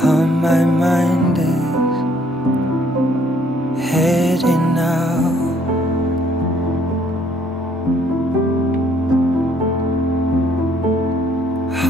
For my mind is heading out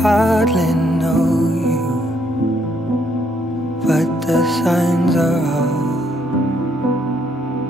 Hardly know you But the signs are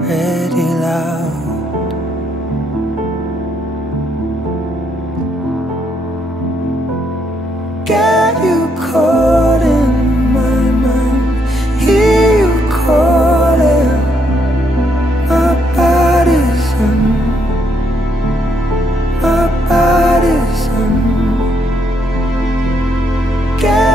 already loud. Get you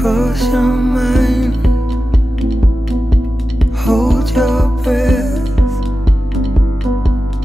cross your mind? Hold your breath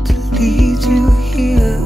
to lead you here.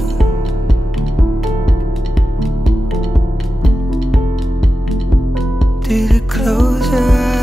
Did it close your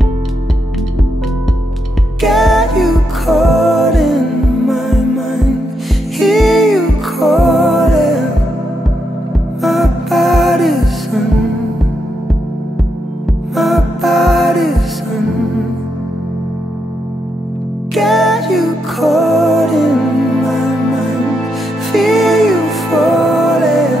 you caught in my mind. Feel you falling.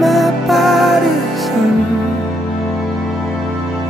My body's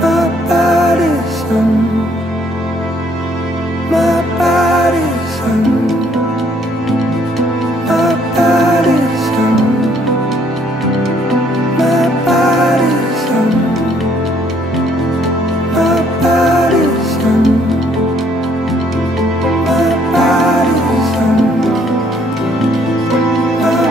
My body's